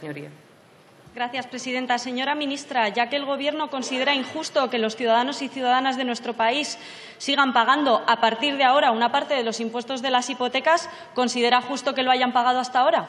Señoría. Gracias, presidenta. Señora ministra, ya que el Gobierno considera injusto que los ciudadanos y ciudadanas de nuestro país sigan pagando a partir de ahora una parte de los impuestos de las hipotecas, ¿considera justo que lo hayan pagado hasta ahora?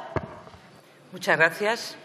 Muchas gracias.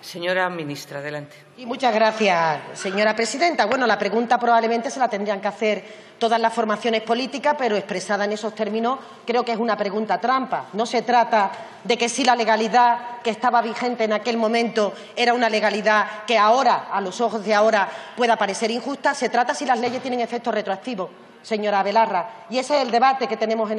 Señora ministra, adelante. Y muchas gracias, señora presidenta. Bueno, la pregunta probablemente se la tendrían que hacer todas las formaciones políticas, pero expresada en esos términos creo que es una pregunta trampa. No se trata de que si la legalidad que estaba vigente en aquel momento era una legalidad que ahora, a los ojos de ahora, pueda parecer injusta, se trata si las leyes tienen efectos retroactivos señora Belarra. Y ese es el debate que tenemos en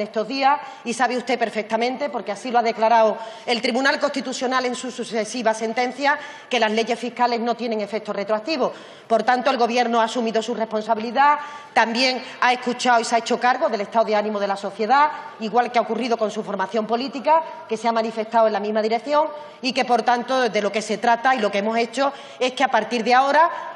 estos días y sabe usted perfectamente, porque así lo ha declarado el Tribunal Constitucional en sus sucesivas sentencias, que las leyes fiscales no tienen efectos retroactivos. Por tanto, el Gobierno ha asumido su responsabilidad, también ha escuchado y se ha hecho cargo del estado de ánimo de la sociedad, igual que ha ocurrido con su formación política, que se ha manifestado en la misma dirección y que, por tanto, de lo que se trata y lo que hemos hecho es que a partir de ahora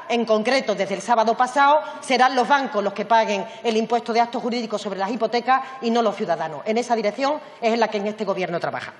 en concreto desde el sábado pasado, serán los bancos los que paguen el impuesto de actos jurídicos sobre las hipotecas y no los ciudadanos. En esa dirección es en la que en este Gobierno trabaja.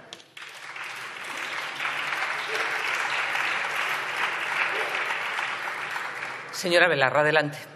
Señora Belarra, adelante.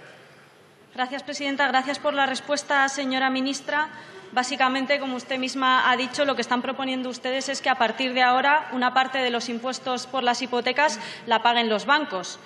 Gracias, presidenta. Gracias por la respuesta, señora ministra. Básicamente, como usted misma ha dicho, lo que están proponiendo ustedes es que a partir de ahora una parte de los impuestos por las hipotecas la paguen los bancos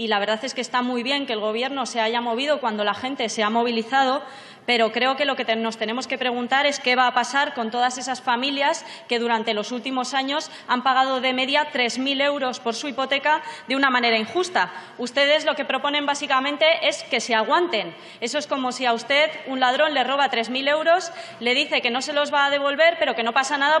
y la verdad es que está muy bien que el Gobierno se haya movido cuando la gente se ha movilizado, pero creo que lo que nos tenemos que preguntar es qué va a pasar con todas esas familias que durante los últimos años han pagado de media 3.000 euros por su hipoteca de una manera injusta. Ustedes lo que proponen básicamente es que se aguanten. Eso es como si a usted un ladrón le roba 3.000 euros, le dice que no se los va a devolver, pero que no pasa nada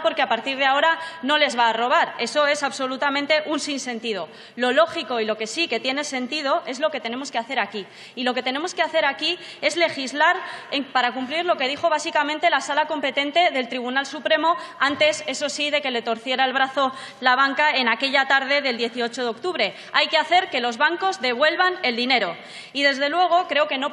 porque a partir de ahora no les va a robar. Eso es absolutamente un sinsentido. Lo lógico y lo que sí que tiene sentido es lo que tenemos que hacer aquí. Y lo que tenemos que hacer aquí es legislar para cumplir lo que dijo básicamente la sala competente del Tribunal Supremo antes, eso sí, de que le torciera el brazo la banca en aquella tarde del 18 de octubre. Hay que hacer que los bancos devuelvan el dinero. Y, desde luego, creo que no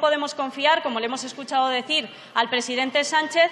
podemos confiar, como le hemos escuchado decir al presidente Sánchez,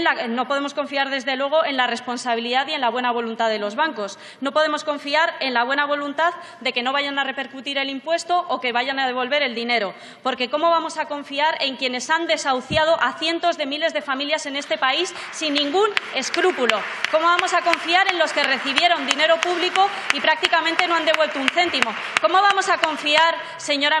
no podemos confiar, desde luego, en la responsabilidad y en la buena voluntad de los bancos. No podemos confiar en la buena voluntad de que no vayan a repercutir el impuesto o que vayan a devolver el dinero. Porque ¿cómo vamos a confiar en quienes han desahuciado a cientos de miles de familias en este país sin ningún escrúpulo? ¿Cómo vamos a confiar en los que recibieron dinero público y prácticamente no han devuelto un céntimo? ¿Cómo vamos a confiar, señora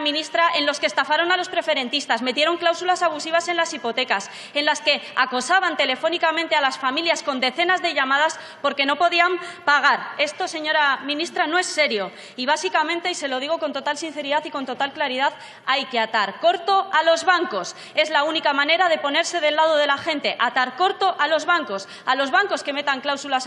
ministra, en los que estafaron a los preferentistas, metieron cláusulas abusivas en las hipotecas, en las que acosaban telefónicamente a las familias con decenas de llamadas porque no podían pagar? Esto, señora ministra, no es serio. Y básicamente, y se lo digo con total sinceridad y con total claridad, hay que atar corto a los bancos. Es la única manera de ponerse del lado de la gente, atar corto a los bancos. A los bancos que metan cláusulas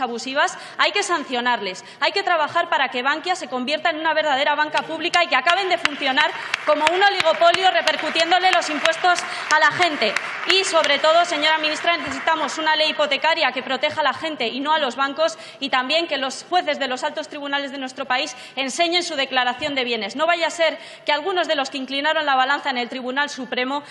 abusivas hay que sancionarles. Hay que trabajar para que Bankia se convierta en una verdadera banca pública y que acaben de funcionar como un oligopolio repercutiéndole los impuestos a la gente. Y, sobre todo, señora ministra, necesitamos una ley hipotecaria que proteja a la gente y no a los bancos y también que los jueces de los altos tribunales de nuestro país enseñen su declaración de bienes. No vaya a ser que algunos de los que inclinaron la balanza en el Tribunal Supremo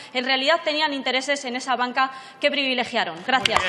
en realidad tenían intereses en esa banca que privilegiaron. Gracias.